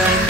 Sunday.